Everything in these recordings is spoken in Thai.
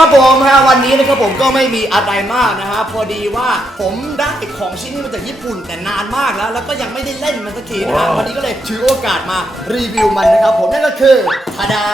ครับผมฮะวันนี้นะครับผมก็ไม่มีอะไรมากนะฮะพอดีว่าผมได้ของชิ้นนี้มาจากญี่ปุ่นแต่นานมากแล้ว แล้วก็ยังไม่ได้เล่นมันสักทีนะฮะวันนี้ก็เลยถือโอกาสมารีวิวมันนะครับผมนั่นก็คือทาดา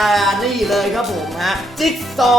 นี่เลยครับผมฮะจิ๊กซอ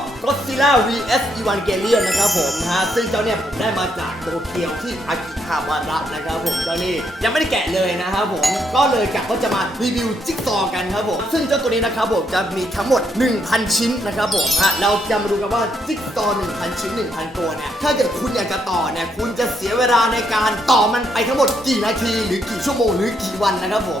ก็ซิล่า vs Evangelion นะครับผมฮะซึ่งเจ้าเนี่ยผมได้มาจากโตเกียวที่อากิฮาวาระนะครับผมเจ้านี่ยังไม่ได้แกะเลยนะครับผมก็เลยกะว่าจะมารีวิวจิ๊กซอกันครับผมซึ่งเจ้าตัวนี้นะครับผมจะมีทั้งหมด 1,000 ชิ้นนะครับผมฮะเราจะมาดูกันว่าจิ๊กซอ1,000 ชิ้น 1,000 ตัวเนี่ย ถ้าเกิดคุณอยากจะต่อเนี่ย คุณจะเสียเวลาในการต่อมันไปทั้งหมดกี่นาที หรือกี่ชั่วโมง หรือกี่วันนะครับผม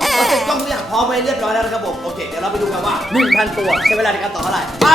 โอเคกล้องทุกอย่างพร้อมไว้เรียบร้อยแล้วนะครับผม โอเค เดี๋ยวเราไปดูกันว่า 1,000 ตัวใช้เวลาในการต่อเท่าไหร่ ไป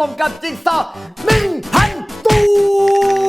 ผมกับจิ๊กซอว์1,000ตัว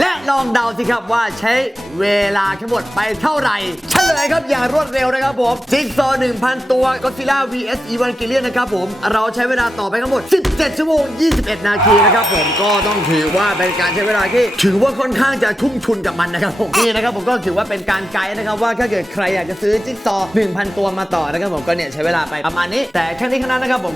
และลองเดาสิครับว่าใช้เวลาทั้งหมดไปเท่าไหร่เฉลยครับอย่างรวดเร็วนะครับผมจิ๊กซอว์1,000 ตัวก็ซิล่า vs Evangelion นนะครับผมเราใช้เวลาต่อไปทั้งหมด 17 ชั่วโมง 21 นาทีนะครับผมก็ต้องถือว่าเป็นการใช้เวลาที่ถือว่าค่อนข้างจะทุ่มทุนกับมันนะครับผมนี่นะครับผมก็ถือว่าเป็นการไกด์นะครับว่าถ้าเกิดใครอยากจะซื้อจิ๊กซอว์1,000 ตัวมาต่อนะครับผมก็เนี่ยใช้เวลาไปประมาณนี้ แต่แค่นี้แค่นั้นนะครับผม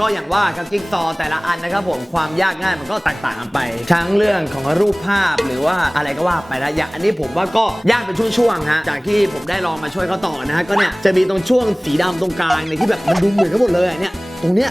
ก็อย่างว่าครับจิ๊กซอว์แต่ละอันนะครับผมความยากง่ายมันก็แตกต่างกันไป ทั้งเรื่องของรูปภาพหรือว่าอะไรก็ว่าไปนะอย่างอันนี้ผมว่าก็ยากเป็นช่วงๆฮะจากที่ผมได้ลองมาช่วยเขาต่อนะฮะก็เนี่ยจะมีตรงช่วงสีดำตรงกลางในที่แบบมันดูเหมือนกันหมดเลยเนี่ยตรงเนี้ย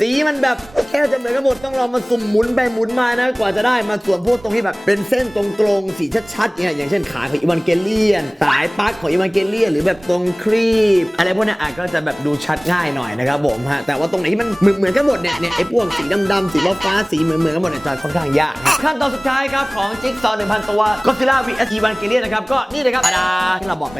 สีมันแบบแค่จะเหมือนกันหมดต้องลองมาสุ่มหมุนไปหมุนมานะกว่าจะได้มาส่วนพวกตรงที่แบบเป็นเส้นตรงๆสีชัดๆเนี่ยอย่างเช่นขาของอีวานเกเลียน สายปั๊กของอีวานเกเลียน หรือแบบตรงครีบ อะไรพวกนี้อาจก็จะแบบดูชัดง่ายหน่อยนะครับผมฮะแต่ว่าตรงไหนที่มันเหมือนเหมือนกันหมดเนี่ยเนี่ยไอ้พวกสีดำๆสีฟ้าๆสีเหมือนเหมือนกันหมดเนี่ยจะค่อนข้างยากขั้นตอนสุดท้ายครับของจิ๊กซอว์1,000ตัวก็ซิล่า vs อีวานเกเลียนนะครับก็นี่เลยครับดาที่เราบอกไป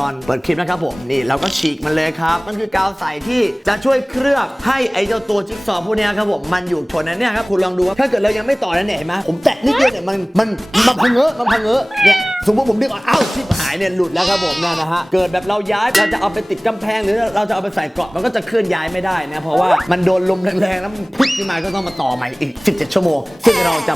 ตอนเปิดคลิปนะครับผมนี่เราก็ฉีกมันเลยครับมันคือกาวใสที่จะช่วยเคลือบให้ไอ้เจ้าตัวจิ๊กซอว์พวกนี้ครับผมมันอยู่ชนนั้นเนี่ยครับคุณลองดูว่าถ้าเกิดเรายังไม่ต่อนั่นเนี่ยเห็นไหมผมแตะนิดเดียวเนี่ยมันมันมันพังเงอะมันพังเงอะเนี่ยสมมติผมดึงออกอ้าวชิบหายเนี่ยหลุดแล้วครับผมนั่นนะฮะเกิดแบบเราย้ายเราจะเอาไปติดกำแพงหรือเราจะเอาไปใส่เกราะมันก็จะเคลื่อนย้ายไม่ได้นะเพราะว่ามันโดนลมแรงๆแล้วมันพลิกขึ้นมาก็ต้องมาต่อใหม่อีก 17 ชั่วโมง ซึ่งเราจะ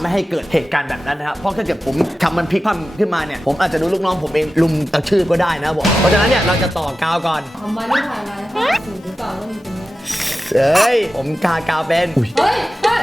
ไม่ให้เกิดเหตุการณ์แบบนั้นนะครับเพราะถ้าเกิดผมทำมันพลิกพัมขึ้นมาเนี่ยผมอาจจะดูลูกน้องผมเองลุมตะชื่อก็ได้นะครับผมเพราะฉะนั้นเนี่ยเราจะต่อกาวก่อน ทำมาที่ผ่านมานะคะสูงหรือเปล่าก็มีตรงนี้ เฮ้ย ผมทากาวเป็นอุ้ยเฮ้ยเฮ้ย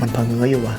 มันพังเงออยู่อะ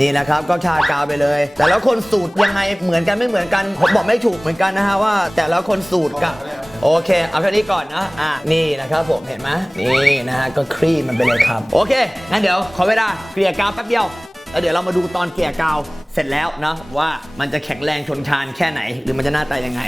นี่นะครับก็ทากาวไปเลย แต่แล้วคนสูตรยังไงเหมือนกันไม่เหมือนกัน ผมบอกไม่ถูกเหมือนกันนะฮะว่า แต่แล้วคนสูตรกับโอเค เอาแค่นี้ก่อนนะอะนี่นะครับผมเห็นไหมนี่นะฮะก็คลี่มันไปเลยครับ โอเคงั้นเดี๋ยวขอเวลาเกลี่ยกาวแป๊บเดียวแล้วเดี๋ยวเรามาดูตอนเกลี่ยกาวเสร็จแล้วนะว่ามันจะแข็งแรงทนทานแค่ไหน หรือมันจะหน้าตายังไง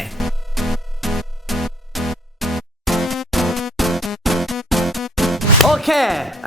เค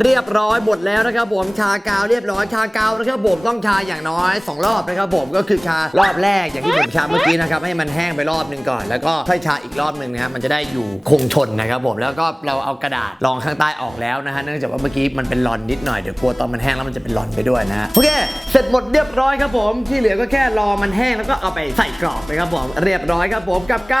เรียบร้อยหมดแล้วนะครับผมชากาวเรียบร้อยชากาวนะครับผมต้องชาอย่างน้อย 2 รอบนะครับผมก็คือชารอบแรกอย่างที่ผมชาเมื่อกี้นะครับให้มันแห้งไปรอบหนึ่งก่อน แล้วก็ค่อยชาอีกรอบหนึ่งนะครับมันจะได้อยู่คงทนนะครับผมแล้วก็เราเอากระดาษรองข้างใต้ออกแล้วนะฮะเนื่องจากว่าเมื่อกี้มันเป็นรอนนิดหน่อยเดี๋ยวกลัวตอนมันแห้งแล้วมันจะเป็นรอนไปด้วยนะฮะโอเคเสร็จหมดเรียบร้อยครับผมที่เหลือก็แค่รอมันแห้งแล้วก็เอาไปใส่กรอบนะครับผมเรียบร้อยครับผมกับกา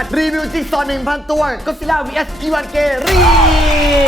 รรีวิวจิ๊กซอว์1,000 ตัวก็ซิล่า vs อีวานเกเรี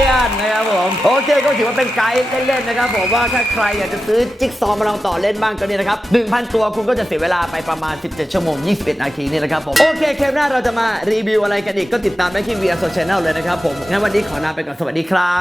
ยนนะครับผมโอเคก็ถือว่าเป็นไกด์เล่นๆนะครับผมว่าถ้าใครอยากจะซื้อจิ๊กซอว์มาลองต่อเล่นบ้างก็เนี่ยนะครับ 1,000 ตัวคุณก็จะเสียเวลาไปประมาณ 17 ชั่วโมง 21 นาทีนี่นะครับผมโอเคเคปหน้าเราจะมารีวิวอะไรกันอีกก็ติดตามได้ที่ VR Social Channel เลยนะครับผมงั้นวันนี้ขอลาไปก่อนสวัสดีครั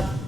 บ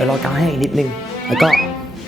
ดี๋ยวรอกาวให้อีกนิดนึง แล้วก็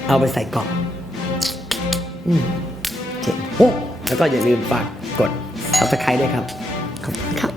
เอาไปใส่กล่องอืมเจ๋งโอ้แล้วก็อย่าลืมฝากกด subscribe ด้วยครับ ขอบคุณครับ